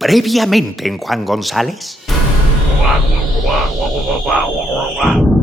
Previamente en Juan González.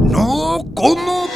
No, ¿cómo?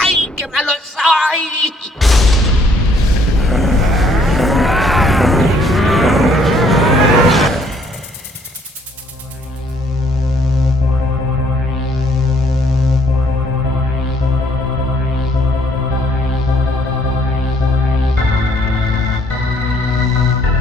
¡Ay, qué malo soy!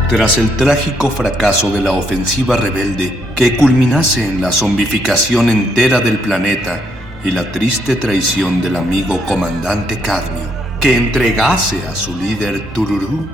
Tras el trágico fracaso de la ofensiva rebelde que culminase en la zombificación entera del planeta y la triste traición del amigo comandante Cadmio, que entregase a su líder Tururú,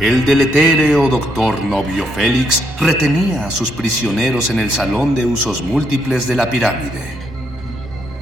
el deletéreo doctor Novio Félix retenía a sus prisioneros en el salón de usos múltiples de la pirámide.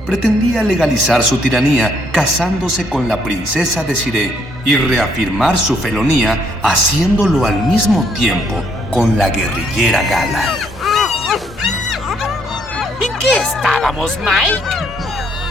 Pretendía legalizar su tiranía casándose con la princesa de Siré y reafirmar su felonía haciéndolo al mismo tiempo con la guerrillera Gala. ¿En qué estábamos, Mike?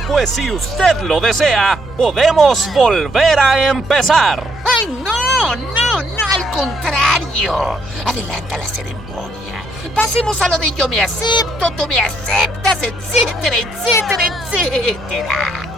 Pues si usted lo desea, podemos volver a empezar. ¡Ay, no! ¡No, no! ¡Al contrario! Adelanta la ceremonia. Pasemos a lo de yo me acepto, tú me aceptas, etcétera, etcétera, etcétera.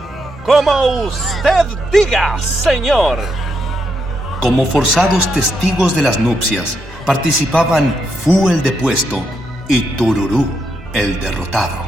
Como usted diga, señor. Como forzados testigos de las nupcias, participaban Fu el depuesto y Tururú el derrotado.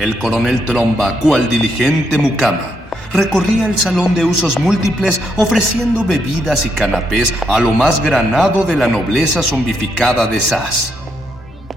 El coronel Tromba, cual diligente mucama, recorría el salón de usos múltiples ofreciendo bebidas y canapés a lo más granado de la nobleza zombificada de Sass.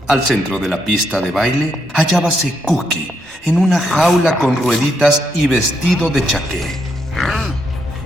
Al centro de la pista de baile hallábase Cookie en una jaula con rueditas y vestido de chaqué.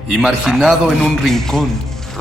Y marginado en un rincón,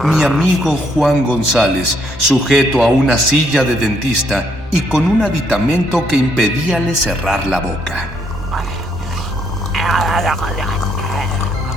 mi amigo Juan González, sujeto a una silla de dentista y con un aditamento que impedíale cerrar la boca.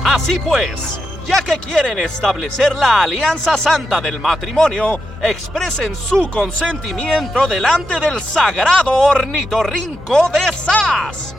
Así pues, ya que quieren establecer la alianza santa del matrimonio, expresen su consentimiento delante del sagrado ornitorrinco de Sas.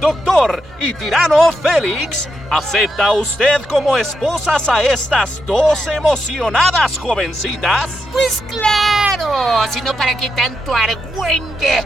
Doctor y tirano Félix, ¿acepta usted como esposas a estas dos emocionadas jovencitas? Pues claro, sino para qué tanto argüente.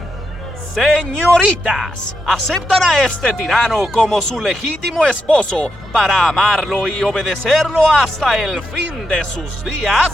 Señoritas, ¿aceptan a este tirano como su legítimo esposo para amarlo y obedecerlo hasta el fin de sus días?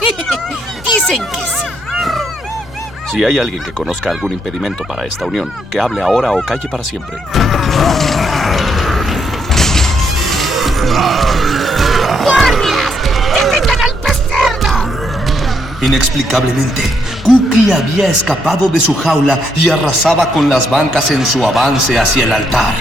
Dicen que sí. Si hay alguien que conozca algún impedimento para esta unión, que hable ahora o calle para siempre. ¡Guardias! ¡Detengan al pecerdo! Inexplicablemente, Cookie había escapado de su jaula y arrasaba con las bancas en su avance hacia el altar.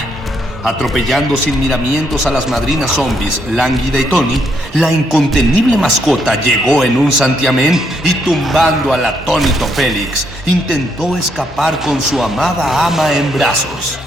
Atropellando sin miramientos a las madrinas zombies, Lánguida y Tony, la incontenible mascota llegó en un santiamén y tumbando al atónito Félix, intentó escapar con su amada ama en brazos.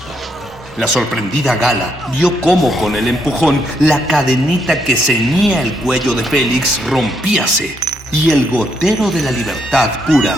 La sorprendida Gala vio cómo con el empujón la cadenita que ceñía el cuello de Félix rompíase y el gotero de la libertad pura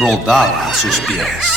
rodaba a sus pies.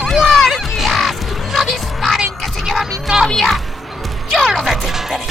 ¡Guardias! ¡No disparen que se lleva mi novia! ¡Yo lo detendré!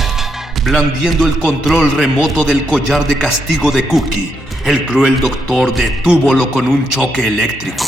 Blandiendo el control remoto del collar de castigo de Cookie, el cruel doctor detúvolo con un choque eléctrico.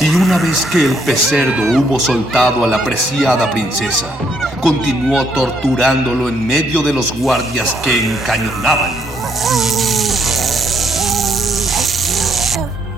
Y una vez que el pecerdo hubo soltado a la preciada princesa, continuó torturándolo en medio de los guardias que encañonaban.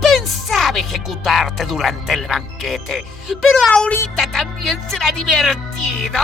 Pensaba ejecutarte durante el banquete, pero ahorita también será divertido.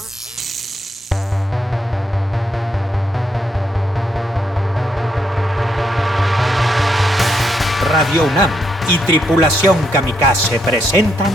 Y Tripulación Kamikaze presentan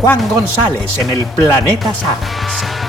Juan González en el planeta Sagas.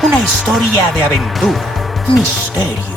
Una historia de aventura, misterio,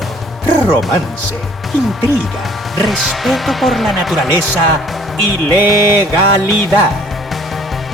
romance, intriga, respeto por la naturaleza y legalidad.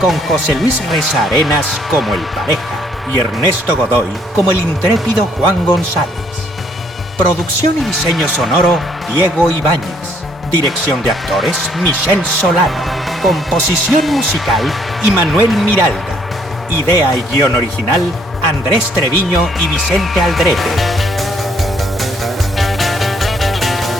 Con José Luis Reza Arenas como el pareja y Ernesto Godoy como el intrépido Juan González. Producción y diseño sonoro Diego Ibáñez. Dirección de actores, Michelle Solano. Composición musical, Manuel Miralda. Idea y guion original, Andrés Treviño y Vicente Aldrete.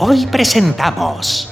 Hoy presentamos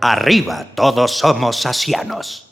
Arriba todos somos asianos.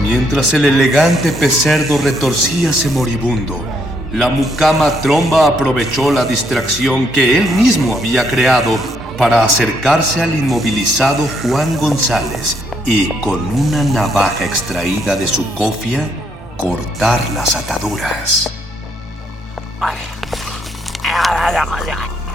Mientras el elegante pecerdo retorcíase moribundo, la mucama tromba aprovechó la distracción que él mismo había creado para acercarse al inmovilizado Juan González y con una navaja extraída de su cofia cortar las ataduras.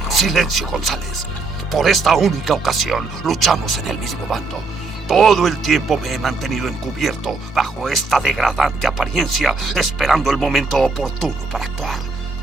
Silencio, González. Por esta única ocasión luchamos en el mismo bando. Todo el tiempo me he mantenido encubierto bajo esta degradante apariencia, esperando el momento oportuno para actuar.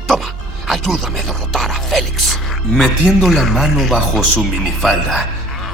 Toma, ayúdame a derrotar a Félix. Metiendo la mano bajo su minifalda,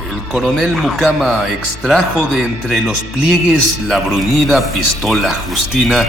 el coronel Mucama extrajo de entre los pliegues la bruñida pistola Justina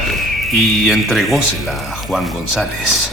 y entregósela a Juan González.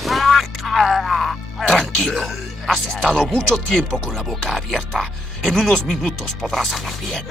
Tranquilo, has estado mucho tiempo con la boca abierta. En unos minutos podrás hablar bien.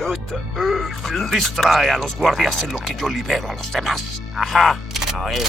Distrae a los guardias en lo que yo libero a los demás. Ajá. ¡Muere,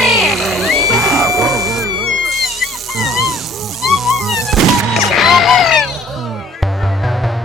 ¡Muere!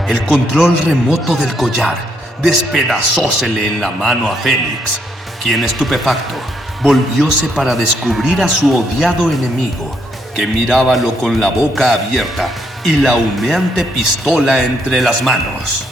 El control remoto del collar despedazósele en la mano a Félix, quien estupefacto volvióse para descubrir a su odiado enemigo, que mirábalo con la boca abierta y la humeante pistola entre las manos.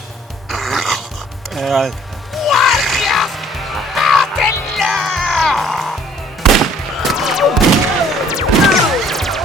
¡Guardias!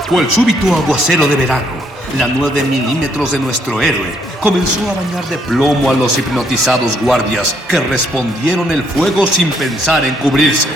Fue el súbito aguacero de verano la 9 milímetros de nuestro héroe comenzó a bañar de plomo a los hipnotizados guardias que respondieron el fuego sin pensar en cubrirse.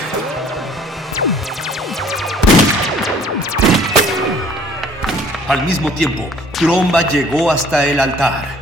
Al mismo tiempo, Tromba llegó hasta el altar.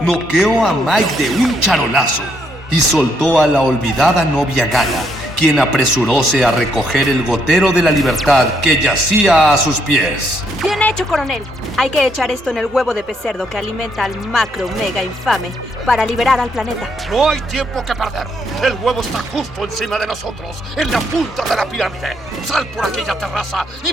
Noqueó a Mike de un charolazo y soltó a la olvidada novia Gala, quien apresuróse a recoger el gotero de la libertad que yacía a sus pies. Bien hecho, coronel. Hay que echar esto en el huevo de pecerdo que alimenta al macro mega infame para liberar al planeta. No hay tiempo que perder. El huevo está justo encima de nosotros, en la punta de la pirámide. Sal por aquella terraza y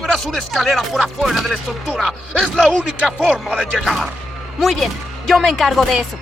verás una escalera por afuera de la estructura. Es la única forma de llegar. Muy bien, yo me encargo de eso.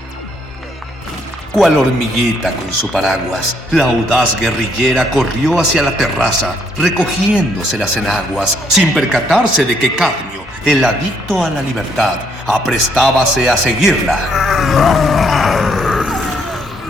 Cual hormiguita con su paraguas, la audaz guerrillera corrió hacia la terraza, recogiéndose las enaguas, sin percatarse de que Cadmio, el adicto a la libertad, aprestábase a seguirla.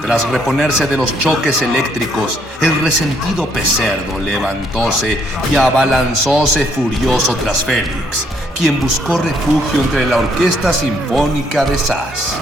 Tras reponerse de los choques eléctricos, el resentido pecerdo levantóse y abalanzóse furioso tras Félix, quien buscó refugio entre la orquesta sinfónica de Sass.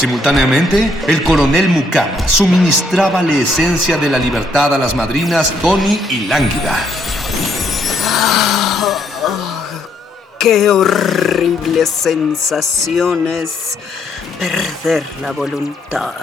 Simultáneamente, el coronel Mukama suministraba la esencia de la libertad a las madrinas Tony y Lánguida. ¡Qué horribles sensaciones perder la voluntad!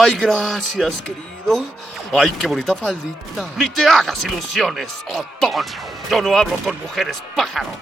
¡Ay, gracias, querido! ¡Ay, qué bonita faldita! ¡Ni te hagas ilusiones, Otón! Yo no hablo con mujeres pájaro.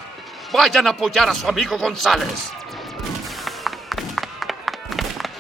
Vayan a apoyar a su amigo González.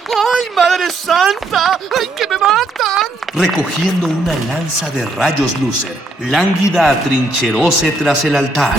¡Ay, Madre Santa! ¡Ay, que me matan! Recogiendo una lanza de rayos lucer, Lánguida atrincheróse tras el altar.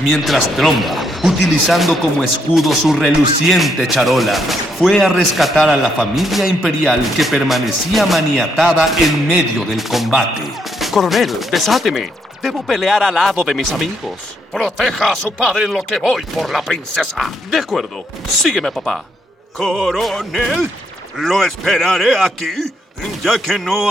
Mientras Tromba, utilizando como escudo su reluciente charola, fue a rescatar a la familia imperial que permanecía maniatada en medio del combate. Coronel, desáteme. Debo pelear al lado de mis amigos. Proteja a su padre en lo que voy por la princesa. De acuerdo. Sígueme, papá. Coronel, Lo esperaré aquí, ya que no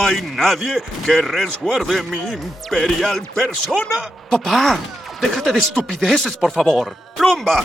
hay nadie que resguarde mi imperial persona. Papá, déjate de estupideces, por favor. Tromba,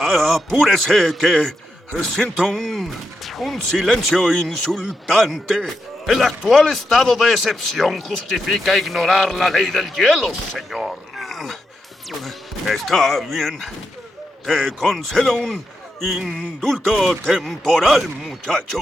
apúrese que siento un, un silencio insultante. El actual estado de excepción justifica ignorar la ley del hielo, señor. Está bien. Te concedo un indulto temporal, muchacho.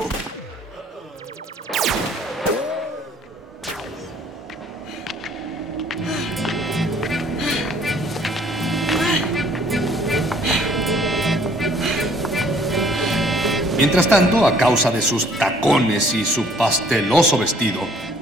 Mientras tanto, a causa de sus tacones y su pasteloso vestido,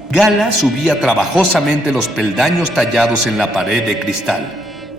Gala subía trabajosamente los peldaños tallados en la pared de cristal.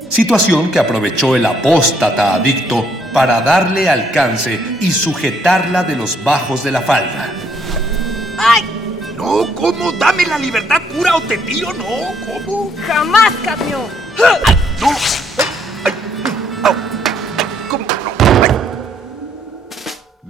Situación que aprovechó el apóstata adicto para darle alcance y sujetarla de los bajos de la falda. ¡Ay! No, ¿cómo? Dame la libertad pura o te tiro, no, ¿cómo? ¡Jamás, Cadmio! ¡Ay, no!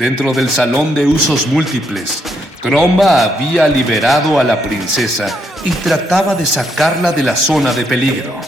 Dentro del salón de usos múltiples, Tromba había liberado a la princesa y trataba de sacarla de la zona de peligro.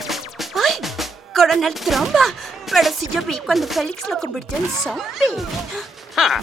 ¡Ay! ¡Coronel Tromba! Pero si yo vi cuando Félix lo convirtió en zombie. Ja,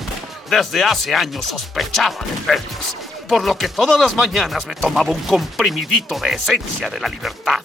Desde hace años sospechaba de Félix, por lo que todas las mañanas me tomaba un comprimidito de esencia de la libertad.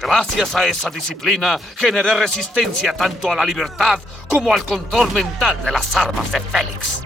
Gracias a esa disciplina generé resistencia tanto a la libertad como al control mental de las armas de Félix.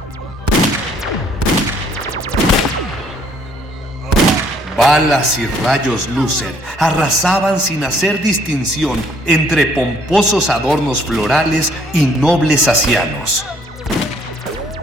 Balas y rayos Lucer arrasaban sin hacer distinción entre pomposos adornos florales y nobles asianos.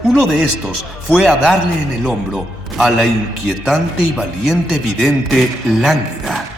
Uno de estos fue a darle en el hombro a la inquietante y valiente vidente Lánguida.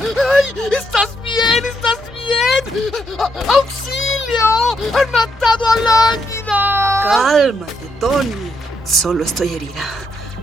¡Ay! ¿Estás bien? ¿Estás bien? ¡A- ¡Auxilio! ¡Han matado a Lánguida! Cálmate, Tony. Solo estoy herida.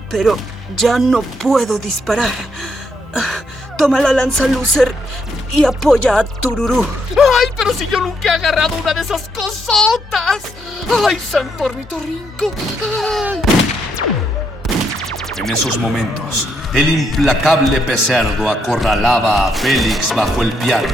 Pero ya no puedo disparar. Toma la lanza Lucer y apoya a Tururú. ¡Ay, pero si yo nunca he agarrado una de esas cosotas! ¡Ay, santo ornitorrinco! ¡Ay! En esos momentos, el implacable pecerdo acorralaba a Félix bajo el piano.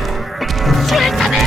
¡Suéltame!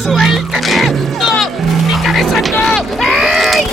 ¡Suéltame! ¡No! ¡Mi cabeza no! ¡Ay!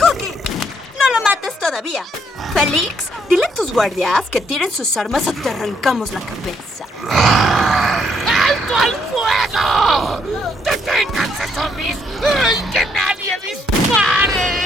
¡Cookie! ¡No lo mates todavía! Félix, dile a tus guardias que tiren sus armas o te arrancamos la cabeza. ¡Alto al fuego! ¡Deténganse, zombies! ¡Ay, que nadie dispare!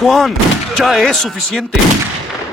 Juan, ya es suficiente.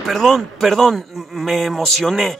Perdón, perdón, me emocioné.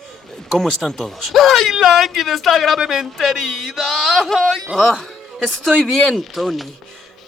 ¿Cómo están todos? ¡Ay, Lánguida está gravemente herida! ¡Ay! Oh, estoy bien, Tony.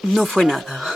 No fue nada.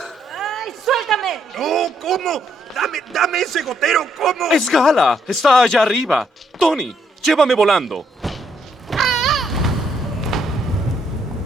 ¡Ay, suéltame! ¡No! ¿Cómo? ¡Dame, dame ese gotero! ¿Cómo? Es Gala, está allá arriba. Tony, llévame volando.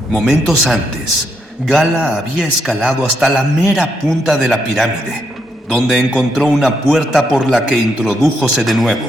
Momentos antes, Gala había escalado hasta la mera punta de la pirámide, donde encontró una puerta por la que introdújose de nuevo.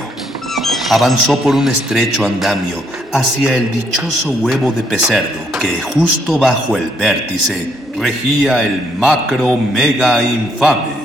Avanzó por un estrecho andamio hacia el dichoso huevo de pecerdo que justo bajo el vértice regía el macro mega infame.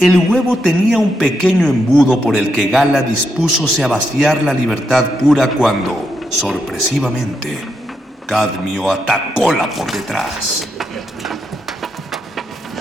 El huevo tenía un pequeño embudo por el que Gala dispúsose a vaciar la libertad pura cuando, sorpresivamente, Cadmio atacóla por detrás.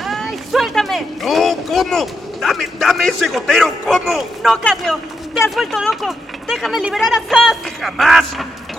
¡Ay, suéltame! ¡No! ¿Cómo? ¡Dame, dame ese gotero! ¿Cómo? ¡No, Cadmio! ¡Te has vuelto loco! ¡Déjame liberar a Sass! ¡Jamás!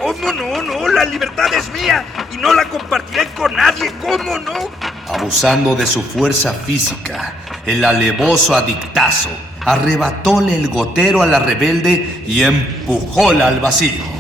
¿Cómo no? No, la libertad es mía y no la compartiré con nadie. ¿Cómo no? Abusando de su fuerza física, el alevoso adictazo arrebatóle el gotero a la rebelde y empujóla al vacío.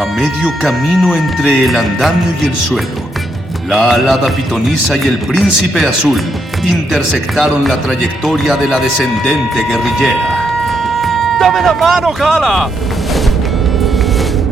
A medio camino entre el andamio y el suelo, la alada pitonisa y el príncipe azul intersectaron la trayectoria de la descendente guerrillera. ¡Dame la mano, Gala!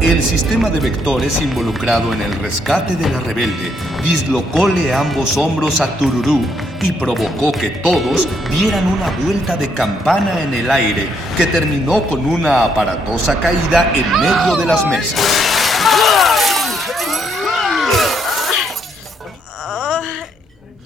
El sistema de vectores involucrado en el rescate de la rebelde dislocóle ambos hombros a Tururú y provocó que todos dieran una vuelta de campana en el aire que terminó con una aparatosa caída en medio de las mesas.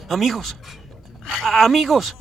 Amigos, amigos,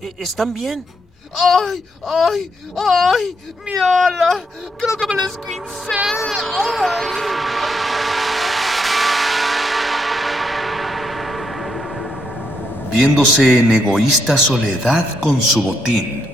¿e-, ¿están bien? ¡Ay! ¡Ay! ¡Ay! ¡Mi ala! Creo que me la esquincé. ¡Ay! Viéndose en egoísta soledad con su botín,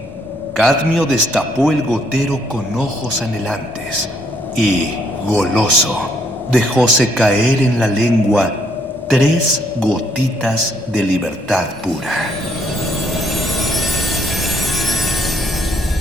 Cadmio destapó el gotero con ojos anhelantes y, goloso, dejóse caer en la lengua tres gotitas de libertad pura.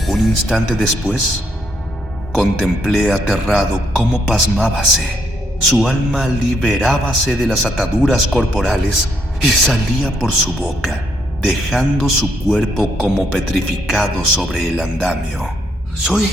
Un instante después, contemplé aterrado cómo pasmábase. Su alma liberábase de las ataduras corporales y salía por su boca, dejando su cuerpo como petrificado sobre el andamio. Soy.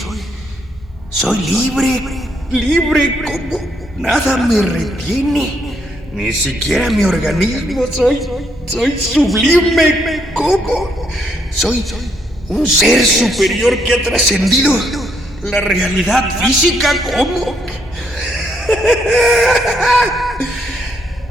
Soy libre. Libre como nada me retiene. Ni siquiera mi organismo. Soy. Soy sublime. ¿Cómo? Soy. Un ser superior que ha trascendido la realidad física. ¿Cómo?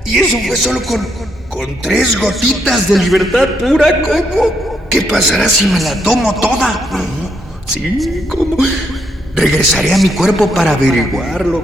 Y eso fue solo con, con tres gotitas de libertad pura. ¿Cómo? ¿Qué pasará si me la tomo toda? Sí, ¿cómo? Regresaré a mi cuerpo para averiguarlo.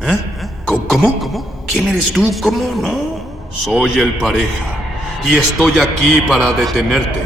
¿Eh? ¿Cómo? ¿Cómo? ¿Quién eres tú? ¿Cómo no? Soy el pareja y estoy aquí para detenerte.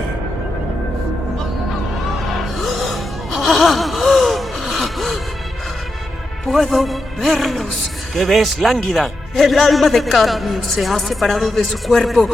Puedo verlos. ¿Qué ves, lánguida? El alma de Cadmio se ha separado de su cuerpo.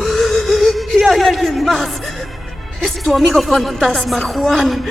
Y hay alguien más. Es tu amigo fantasma, Juan.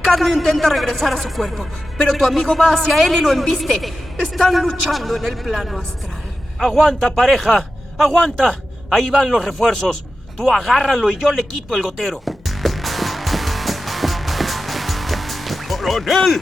Cadmio intenta regresar a su cuerpo, pero tu amigo va hacia él y lo embiste. Están luchando en el plano astral. Aguanta, pareja. Aguanta. Ahí van los refuerzos. Tú agárralo y yo le quito el gotero. Coronel,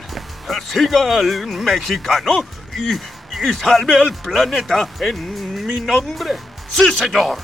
siga al mexicano y, y salve al planeta en mi nombre. ¡Sí, señor!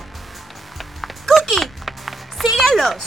Cookie, sígalos.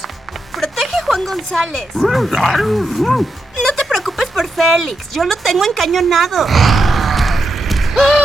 Protege a Juan González. No te preocupes por Félix, yo lo tengo encañonado.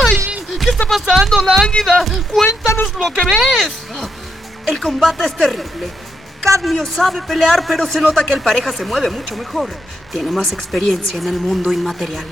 ¡Ay! ¿Qué está pasando, Lánguida? Cuéntanos lo que ves. El combate es terrible. Cadmio sabe pelear, pero se nota que el pareja se mueve mucho mejor. Tiene más experiencia en el mundo inmaterial.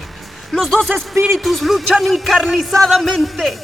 Los dos espíritus luchan encarnizadamente.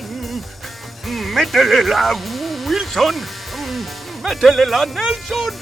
Métele la Wilson. Métele la Nelson.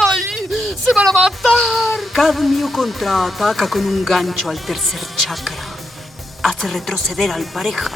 ¡Ay! ¡Se van a matar! Cadmio contraataca con un gancho al tercer chakra. Hace retroceder al pareja.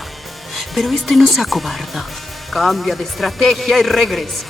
Pero este no se acobarda. Cambia de estrategia y regresa.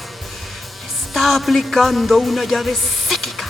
Está aplicando una llave psíquica.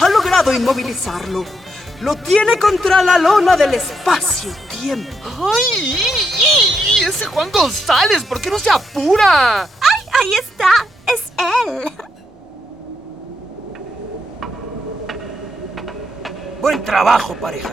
Ha logrado inmovilizarlo. Lo tiene contra la lona del espacio-tiempo. ¡Ay! y- y ese Juan González! ¿Por qué no se apura? ¡Ay, ahí está! Es él. Buen trabajo, pareja.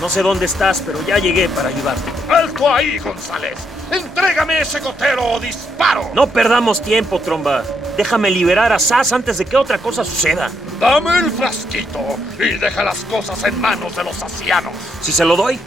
No sé dónde estás, pero ya llegué para ayudarte. ¡Alto ahí, González! ¡Entrégame ese gotero o disparo! No perdamos tiempo, tromba. Déjame liberar a Sass antes de que otra cosa suceda. Dame el frasquito y deja las cosas en manos de los asianos. Si se lo doy,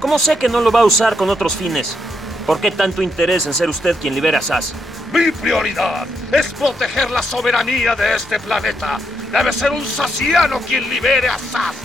¿cómo sé que no lo va a usar con otros fines? ¿Por qué tanto interés en ser usted quien libera a Sass? Mi prioridad es proteger la soberanía de este planeta. Debe ser un saciano quien libere a Sas,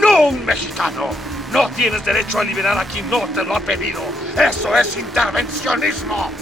no un mexicano. No tienes derecho a liberar a quien no te lo ha pedido. Eso es intervencionismo.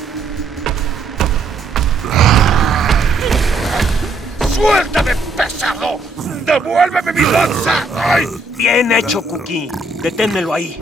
¡Suéltame, pesado! ¡Devuélveme mi lanza! ¡Ay! Bien hecho, Cookie. Deténmelo ahí.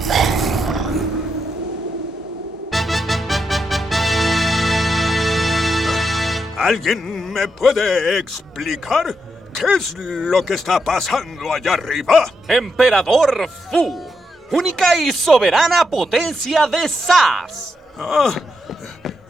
¿Alguien me puede explicar qué es lo que está pasando allá arriba? Emperador Fu, única y soberana potencia de Sass. Ah,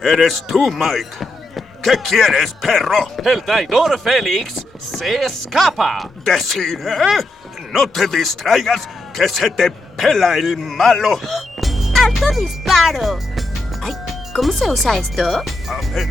eres tú, Mike. ¿Qué quieres, perro? El traidor Félix se escapa. ¿Decir, eh? No te distraigas, que se te pela el malo. ¡Alto disparo! Ay, ¿cómo se usa esto? A ver,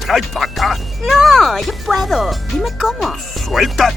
trae para acá. No, yo puedo. Dime cómo. Suelta.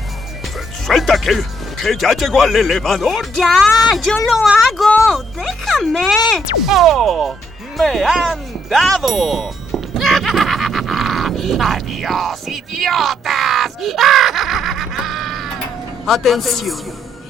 Suelta que, que ya llegó al elevador. Ya, yo lo hago. Déjame. ¡Oh! ¡Me han dado! ¡Adiós, idiotas! Atención.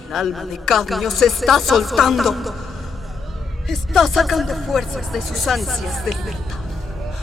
El alma de Cadmio se está soltando. Está sacando fuerzas de sus ansias de libertad.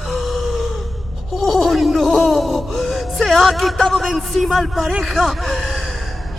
¡Oh, no! Se ha quitado de encima al pareja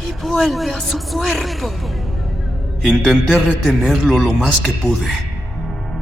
y vuelve a su cuerpo. Intenté retenerlo lo más que pude,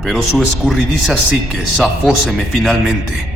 pero su escurridiza psique zafóseme finalmente.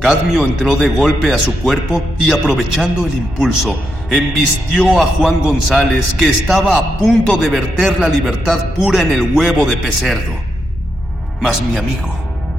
Cadmio entró de golpe a su cuerpo y aprovechando el impulso, embistió a Juan González que estaba a punto de verter la libertad pura en el huevo de pecerdo. Mas mi amigo,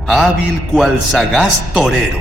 hábil cual sagaz torero,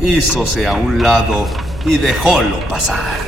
hízose a un lado y dejólo pasar.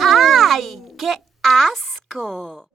¡Ay! ¡Qué asco!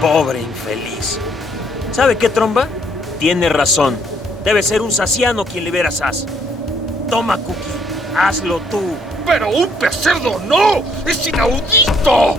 Pobre infeliz. ¿Sabe qué, Tromba? Tiene razón. Debe ser un saciano quien libera a Sas. Toma, Cookie. Hazlo tú. ¡Pero un pecerdo no! ¡Es inaudito!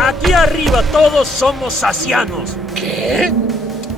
Aquí arriba todos somos sacianos. ¿Qué?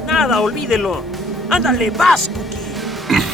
Nada, olvídelo. Ándale, vas, Cookie.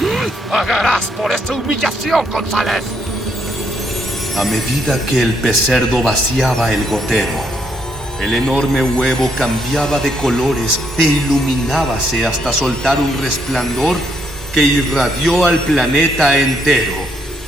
¡Pagarás por esta humillación, González! A medida que el pecerdo vaciaba el gotero, el enorme huevo cambiaba de colores e iluminábase hasta soltar un resplandor que irradió al planeta entero,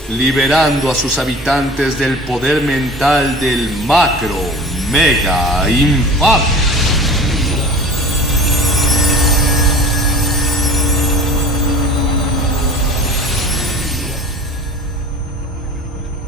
liberando a sus habitantes del poder mental del macro mega infame.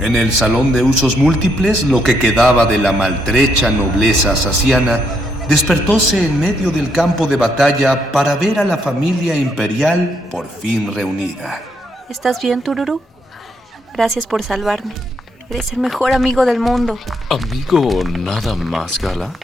En el salón de usos múltiples, lo que quedaba de la maltrecha nobleza saciana despertóse en medio del campo de batalla para ver a la familia imperial por fin reunida. ¿Estás bien, Tururu? Gracias por salvarme. Eres el mejor amigo del mundo. Amigo, nada más, Gala.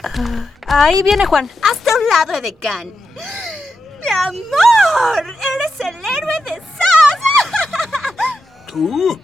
Ahí viene Juan. Hasta un lado, Edecán. ¡Mi amor! ¡Eres el héroe de Sas! ¿Tú?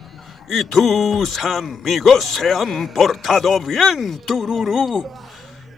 ¿Y tus amigos se han portado bien, Tururú?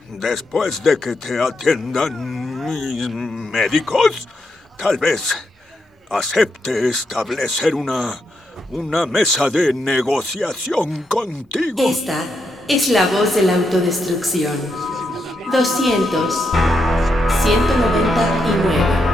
Después de que te atiendan mis médicos, tal vez acepte establecer una, una mesa de negociación contigo. Esta es la voz de la autodestrucción. 200, 199,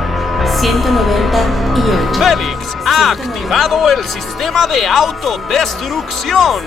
198. Félix ha activado el sistema de autodestrucción.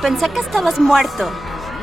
Pensé que estabas muerto.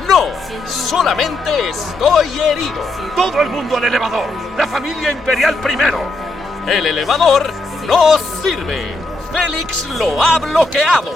No, solamente estoy herido. ¡Todo el mundo al elevador! ¡La familia imperial primero! El elevador no sirve. Félix lo ha bloqueado.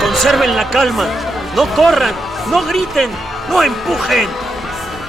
Conserven la calma. No corran. No griten. No empujen.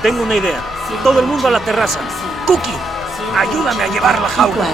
Tengo una idea. Todo el mundo a la terraza. Cookie, ayúdame a llevar la jaula.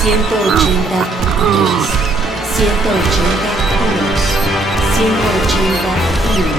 182, 182, 181,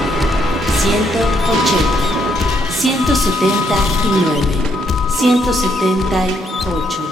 180, 179, 178,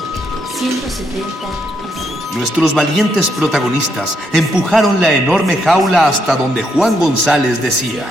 175. Nuestros valientes protagonistas empujaron la enorme jaula hasta donde Juan González decía.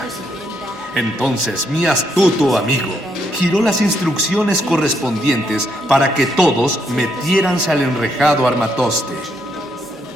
Entonces mi astuto amigo giró las instrucciones correspondientes para que todos metiéranse al enrejado armatoste.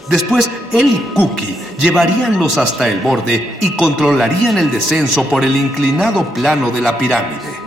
Después, él y Cookie llevaríanlos hasta el borde y controlarían el descenso por el inclinado plano de la pirámide.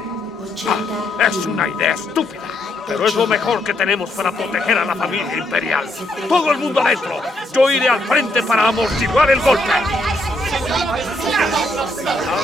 Es una idea estúpida, pero es lo mejor que tenemos para proteger a la familia imperial. Todo el mundo adentro. Yo iré al frente para amortiguar el golpe.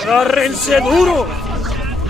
¡Agárrense duro!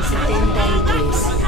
73, 72,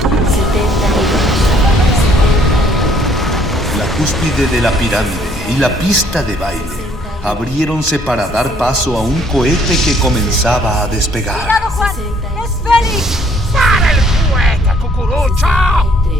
La cúspide de la pirámide y la pista de baile abriéronse para dar paso a un cohete que comenzaba a despegar. ¡Cuidado, Juan! ¡Es Félix! ¡Para el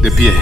De pie,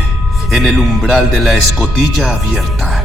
en el umbral de la escotilla abierta,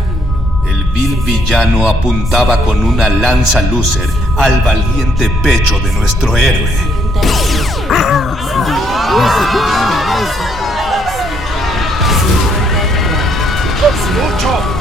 el vil villano apuntaba con una lanza lúcer al valiente pecho de nuestro héroe.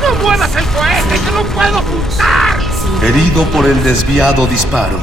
¡No muevas el cohete, que no puedo apuntar! Herido por el desviado disparo,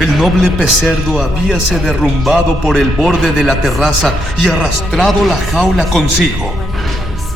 el noble pecerdo habíase derrumbado por el borde de la terraza y arrastrado la jaula consigo.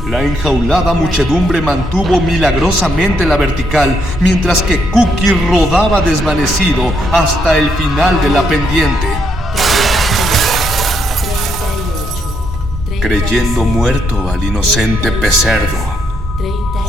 La enjaulada muchedumbre mantuvo milagrosamente la vertical, mientras que Cookie rodaba desvanecido hasta el final de la pendiente. Creyendo muerto al inocente pecerdo,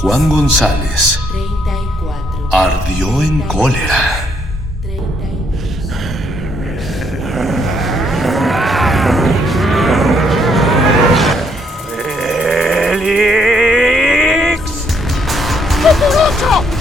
Juan González ardió en cólera.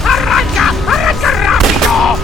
¡Arranca! ¡Arranca rápido!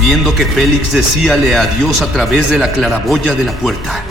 Viendo que Félix decíale adiós a través de la claraboya de la puerta,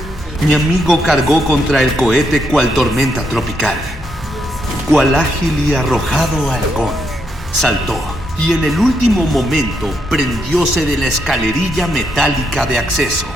mi amigo cargó contra el cohete cual tormenta tropical. Cual ágil y arrojado halcón, saltó y en el último momento prendióse de la escalerilla metálica de acceso.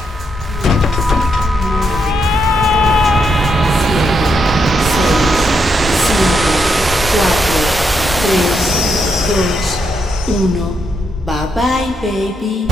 Tres, dos, uno. Bye bye, baby.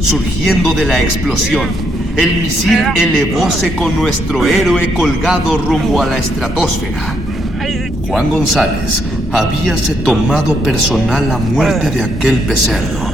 Surgiendo de la explosión, el misil elevóse con nuestro héroe colgado rumbo a la estratosfera. Juan González habíase tomado personal la muerte de aquel becerro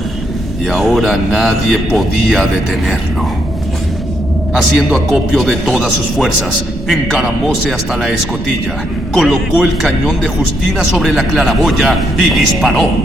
y ahora nadie podía detenerlo. Haciendo acopio de todas sus fuerzas, encaramóse hasta la escotilla, colocó el cañón de Justina sobre la claraboya y disparó.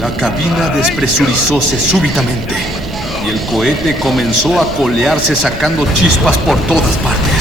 La cabina despresurizóse súbitamente y el cohete comenzó a colearse sacando chispas por todas partes.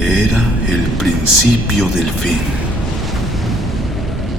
Era el principio del fin.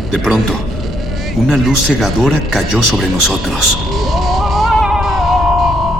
De pronto, una luz cegadora cayó sobre nosotros.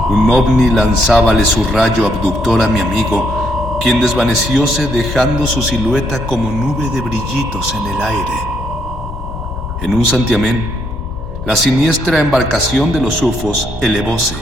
Un ovni lanzábale su rayo abductor a mi amigo, quien desvanecióse dejando su silueta como nube de brillitos en el aire. En un santiamén, la siniestra embarcación de los ufos elevóse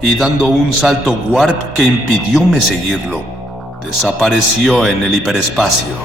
y dando un salto warp que impidióme seguirlo, desapareció en el hiperespacio.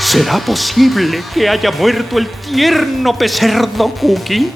¿Será posible que haya muerto el tierno pecerdo Cookie?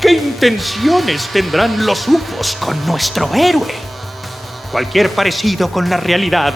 ¿Qué intenciones tendrán los UFOs con nuestro héroe? Cualquier parecido con la realidad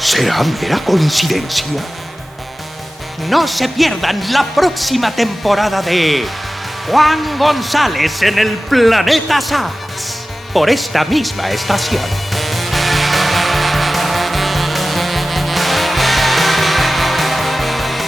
será mera coincidencia. No se pierdan la próxima temporada de Juan González en el planeta SAS por esta misma estación.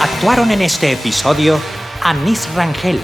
Actuaron en este episodio Anis Rangel,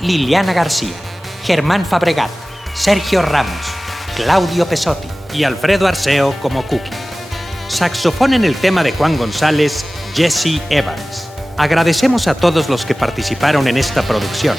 Liliana García, Germán Fabregat, Sergio Ramos, Claudio Pesotti y Alfredo Arceo como Cookie. Saxofón en el tema de Juan González, Jesse Evans. Agradecemos a todos los que participaron en esta producción.